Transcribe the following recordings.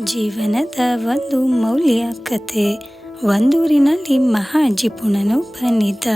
ಜೀವನದ ಒಂದು ಮೌಲ್ಯ ಕತೆ. ಒಂದೂರಿನಲ್ಲಿ ಮಹಾಜಿ ಜಿಪುಣನೊಬ್ಬ ನಿದ್ದ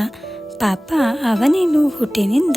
ಪಾಪ ಅವನೇನು ಹುಟ್ಟಿನಿಂದ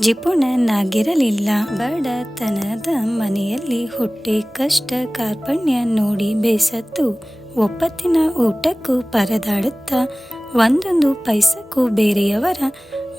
ಜಿಪುಣನಾಗಿರಲಿಲ್ಲ ಬಡತನದ ಮನೆಯಲ್ಲಿ ಹುಟ್ಟಿ ಕಷ್ಟ ಕಾರ್ಪಣ್ಯ ನೋಡಿ ಬೇಸತ್ತು. ಒಪ್ಪತ್ತಿನ ಊಟಕ್ಕೂ ಪರದಾಡುತ್ತಾ ಒಂದೊಂದು ಪೈಸಕ್ಕೂ ಬೇರೆಯವರ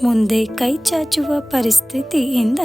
ಮುಂದೆ ಕೈ ಚಾಚುವ ಪರಿಸ್ಥಿತಿಯಿಂದ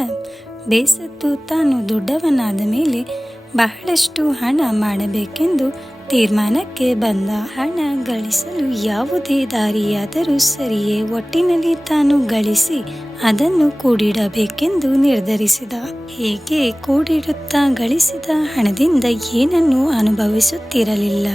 ಬೇಸತ್ತು ತಾನು ದೊಡ್ಡವನಾದ ಮೇಲೆ ಬಹಳಷ್ಟು ಹಣ ಮಾಡಬೇಕೆಂದು ತೀರ್ಮಾನಕ್ಕೆ ಬಂದ ಹಣ ಗಳಿಸಲು ಯಾವುದೇ ದಾರಿಯಾದರೂ ಸರಿಯೇ ಒಟ್ಟಿನಲ್ಲಿ ತಾನು ಗಳಿಸಿ ಅದನ್ನು ಕೂಡಿಡಬೇಕೆಂದು ನಿರ್ಧರಿಸಿದ. ಹೇಗೆ ಕೂಡಿಡುತ್ತಾ ಗಳಿಸಿದ ಹಣದಿಂದ ಏನನ್ನೂ ಅನುಭವಿಸುತ್ತಿರಲಿಲ್ಲ,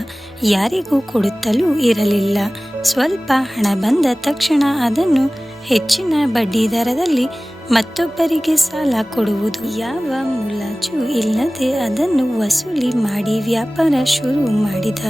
ಯಾರಿಗೂ ಕೊಡುತ್ತಲೂ ಇರಲಿಲ್ಲ. ಸ್ವಲ್ಪ ಹಣ ಬಂದ ತಕ್ಷಣ ಅದನ್ನು ಹೆಚ್ಚಿನ ಬಡ್ಡಿ ದರದಲ್ಲಿ ಮತ್ತೊಬ್ಬರಿಗೆ ಸಾಲ ಕೊಡುವುದು ಯಾವ ಮುಲಾಜು ಇಲ್ಲದೆ ಅದನ್ನು ವಸೂಲಿ ಮಾಡಿ ವ್ಯಾಪಾರ ಶುರು ಮಾಡಿದ.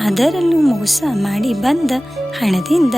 ಅದರಲ್ಲೂ ಮೋಸ ಮಾಡಿ ಬಂದ ಹಣದಿಂದ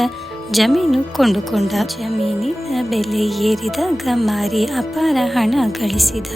ಜಮೀನು ಕೊಂಡುಕೊಂಡ. ಜಮೀನಿನ ಬೆಲೆ ಏರಿದಾಗ ಮಾರಿ ಅಪಾರ ಹಣ ಗಳಿಸಿದ.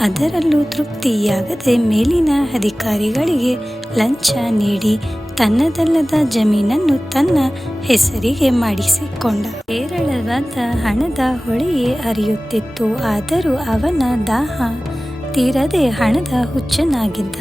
ಅದರಲ್ಲೂ ತೃಪ್ತಿಯಾಗದೆ ಮೇಲಿನ ಅಧಿಕಾರಿಗಳಿಗೆ ಲಂಚ ನೀಡಿ ತನ್ನದಲ್ಲದ ಜಮೀನನ್ನು ತನ್ನ ಹೆಸರಿಗೆ ಮಾಡಿಸಿಕೊಂಡ. ಹೇರಳವಾದ ಹಣದ ಹೊಳೆಯೇ ಅರಿಯುತ್ತಿತ್ತು. ಆದರೂ ಅವನ ದಾಹ ತೀರದೆ ಹಣದ ಹುಚ್ಚನಾಗಿದ್ದ.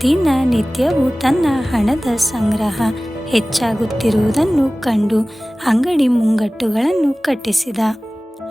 ದಿನ ನಿತ್ಯವೂ ತನ್ನ ಹಣದ ಸಂಗ್ರಹ ಹೆಚ್ಚಾಗುತ್ತಿರುವುದನ್ನು ಕಂಡು ಅಂಗಡಿ ಮುಂಗಟ್ಟುಗಳನ್ನು ಕಟ್ಟಿಸಿದ.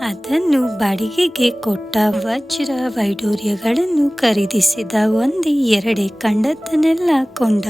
ಅದನ್ನು ಬಾಡಿಗೆಗೆ ಕೊಟ್ಟ ವಜ್ರ ವೈಡೂರ್ಯಗಳನ್ನು ಖರೀದಿಸಿದ ಒಂದೇ ಎರಡೇ ಕಂಡದ್ದನ್ನೆಲ್ಲ ಕೊಂಡ.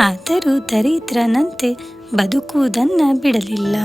ಆದರೂ ದರಿದ್ರನಂತೆ ಬದುಕುವುದನ್ನು ಬಿಡಲಿಲ್ಲ.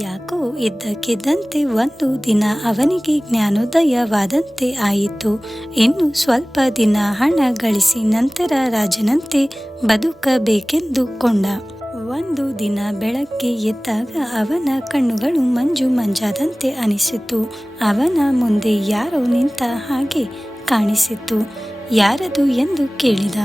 ಯಾಕೋ ಇದ್ದಕ್ಕಿದ್ದಂತೆ ಒಂದು ದಿನ ಅವನಿಗೆ ಜ್ಞಾನೋದಯವಾದಂತೆ ಆಯಿತು. ಇನ್ನು ಸ್ವಲ್ಪ ದಿನ ಹಣ ಗಳಿಸಿ ನಂತರ ರಾಜನಂತೆ ಬದುಕಬೇಕೆಂದು ಕೊಂಡ. ಒಂದು ದಿನ ಬೆಳಗ್ಗೆ ಎದ್ದಾಗ ಅವನ ಕಣ್ಣುಗಳು ಮಂಜು ಮಂಜಾದಂತೆ ಅನಿಸಿತು. ಅವನ ಮುಂದೆ ಯಾರೋ ನಿಂತ ಹಾಗೆ ಕಾಣಿಸಿತು. ಯಾರದು ಎಂದು ಕೇಳಿದ.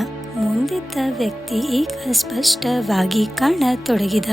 ಮುಂದಿದ್ದ ವ್ಯಕ್ತಿ ಈಗ ಸ್ಪಷ್ಟವಾಗಿ ಕಾಣತೊಡಗಿದ.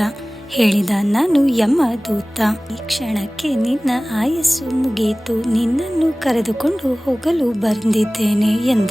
ಹೇಳಿದ ನಾನು ಯಮ ದೂತ. ಈ ಕ್ಷಣಕ್ಕೆ ನಿನ್ನ ಆಯಸ್ಸು ಮುಗಿಯಿತು ನಿನ್ನನ್ನು ಕರೆದುಕೊಂಡು ಹೋಗಲು ಬಂದಿದ್ದೇನೆ ಎಂದ.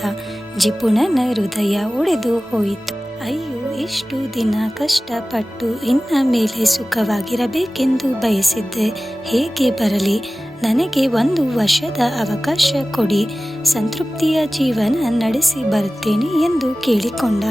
ಜಿಪುಣನ ಹೃದಯ ಒಡೆದು ಹೋಯಿತು. ಅಯ್ಯೋ, ಎಷ್ಟು ದಿನ ಕಷ್ಟಪಟ್ಟು ಇನ್ನ ಮೇಲೆ ಸುಖವಾಗಿರಬೇಕೆಂದು ಬಯಸಿದ್ದೆ. ಹೇಗೆ ಬರಲಿ? ನನಗೆ ಒಂದು ವರ್ಷದ ಅವಕಾಶ ಕೊಡಿ. ಸಂತೃಪ್ತಿಯ ಜೀವನ ನಡೆಸಿ ಬರುತ್ತೇನೆ ಎಂದು ಕೇಳಿಕೊಂಡ.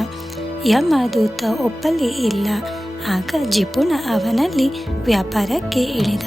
ಯಮದೂತ ಒಪ್ಪಲೇ ಇಲ್ಲ. ಆಗ ಜಿಪುಣ ಅವನಲ್ಲಿ ವ್ಯಾಪಾರಕ್ಕೆ ಇಳಿದ.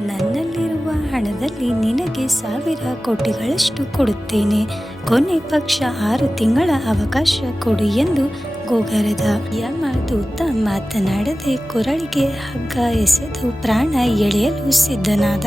ನನ್ನಲ್ಲಿರುವ ಹಣದಲ್ಲಿ ನಿನಗೆ ಸಾವಿರ ಕೋಟಿಗಳಷ್ಟು ಕೊಡುತ್ತೇನೆ. ಕೊನೆ ಪಕ್ಷ ಆರು ತಿಂಗಳ ಅವಕಾಶ ಕೊಡು ಎಂದು ಗೋಗರೆದ. ಯಮದೂತ ಮಾತನಾಡದೆ ಕೊರಳಿಗೆ ಹಗ್ಗ ಎಸೆದು ಪ್ರಾಣ ಎಳೆಯಲು ಸಿದ್ಧನಾದ.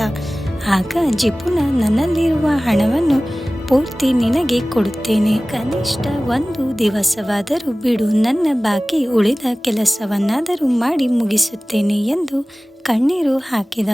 ಆಗ ಜಿಪುಣ ನನ್ನಲ್ಲಿರುವ ಹಣವನ್ನು ಪೂರ್ತಿ ನಿನಗೆ ಕೊಡುತ್ತೇನೆ. ಕನಿಷ್ಠ ಒಂದು ದಿವಸವಾದರೂ ಬಿಡು. ನನ್ನ ಬಾಕಿ ಉಳಿದ ಕೆಲಸವನ್ನಾದರೂ ಮಾಡಿ ಮುಗಿಸುತ್ತೇನೆ ಎಂದು ಕಣ್ಣೀರು ಹಾಕಿದ.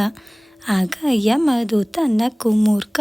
ಆಗ ಯಮದೂತ ನಕ್ಕು, ಮೂರ್ಖ,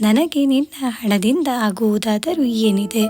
ನನಗೆ ನಿನ್ನ ಹಣದಿಂದ ಆಗುವುದಾದರೂ ಏನಿದೆ?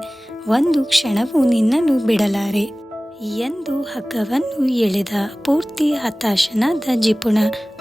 ಒಂದು ಕ್ಷಣವೂ ನಿನ್ನನ್ನು ಬಿಡಲಾರೆ? ಎಂದು ಹಗ್ಗವನ್ನು ಎಳೆದ. ಪೂರ್ತಿ ಹತಾಶನಾದ ಜಿಪುಣ,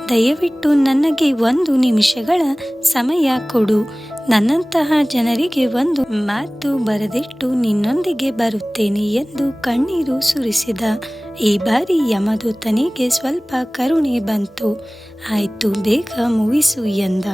ದಯವಿಟ್ಟು ನನಗೆ ಒಂದು ನಿಮಿಷಗಳ ಸಮಯ ಕೊಡು. ನನ್ನಂತಹ ಜನರಿಗೆ ಒಂದು ಮಾತು ಬರೆದಿಟ್ಟು ನಿನ್ನೊಂದಿಗೆ ಬರುತ್ತೇನೆ ಎಂದು ಕಣ್ಣೀರು ಸುರಿಸಿದ ಈ ಬಾರಿ ಯಮದೂತನಿಗೆ ಸ್ವಲ್ಪ ಕರುಣೆ ಬಂತು. ಆಯಿತು, ಬೇಗ ಮುಗಿಸು ಎಂದ.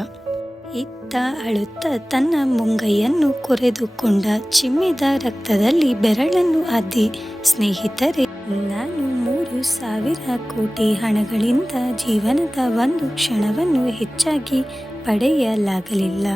ಇತ್ತ ಅಳುತ್ತ ತನ್ನ ಮುಂಗೈಯನ್ನು ಕೊರೆದುಕೊಂಡ ಚಿಮ್ಮಿದ ರಕ್ತದಲ್ಲಿ ಬೆರಳನ್ನು ಅದ್ದಿ, ಸ್ನೇಹಿತರೆ, ನಾನು ಮೂರು ಸಾವಿರ ಕೋಟಿ ಹಣಗಳಿಂದ ಜೀವನದ ಒಂದು ಕ್ಷಣವನ್ನು ಹೆಚ್ಚಾಗಿ ಪಡೆಯಲಾಗಲಿಲ್ಲ.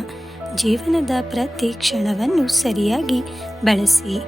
ಜೀವನದ ಪ್ರತಿ ಕ್ಷಣವನ್ನು ಸರಿಯಾಗಿ ಬಳಸಿ.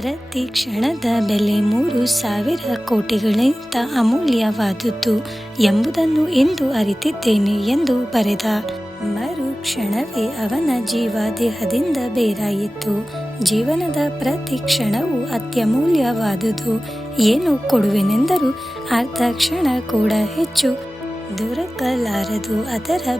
ಪ್ರತಿ ಕ್ಷಣದ ಬೆಲೆ ಮೂರು ಸಾವಿರ ಕೋಟಿಗಳಿಂದ ಅಮೂಲ್ಯವಾದುದು ಎಂಬುದನ್ನು ಇಂದು ಅರಿತಿದ್ದೇನೆ ಎಂದು ಬರೆದ. ಮರು ಕ್ಷಣವೇ ಅವನ ಜೀವ ದೇಹದಿಂದ ಬೇರಾಯಿತು. ಜೀವನದ ಪ್ರತಿ ಕ್ಷಣವು ಅತ್ಯಮೂಲ್ಯವಾದುದು. ಏನು ಕೊಡುವೆನೆಂದರೂ ಅರ್ಧ ಕ್ಷಣ ಕೂಡ ಹೆಚ್ಚು ದೊರಕಲಾರದು ಅದರ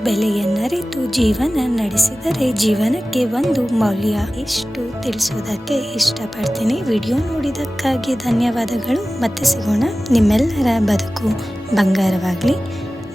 ಬೆಲೆಯನ್ನರಿತು ಜೀವನ ನಡೆಸಿದರೆ ಜೀವನಕ್ಕೆ ಒಂದು ಮೌಲ್ಯ ಇಷ್ಟು ತಿಳಿಸೋದಕ್ಕೆ ಇಷ್ಟಪಡ್ತೀನಿ. ವಿಡಿಯೋ ನೋಡಿದಕ್ಕಾಗಿ ಧನ್ಯವಾದಗಳು. ಮತ್ತೆ ಸಿಗೋಣ. ನಿಮ್ಮೆಲ್ಲರ ಬದುಕು ಬಂಗಾರವಾಗಲಿ.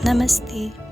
ನಮಸ್ತೆ.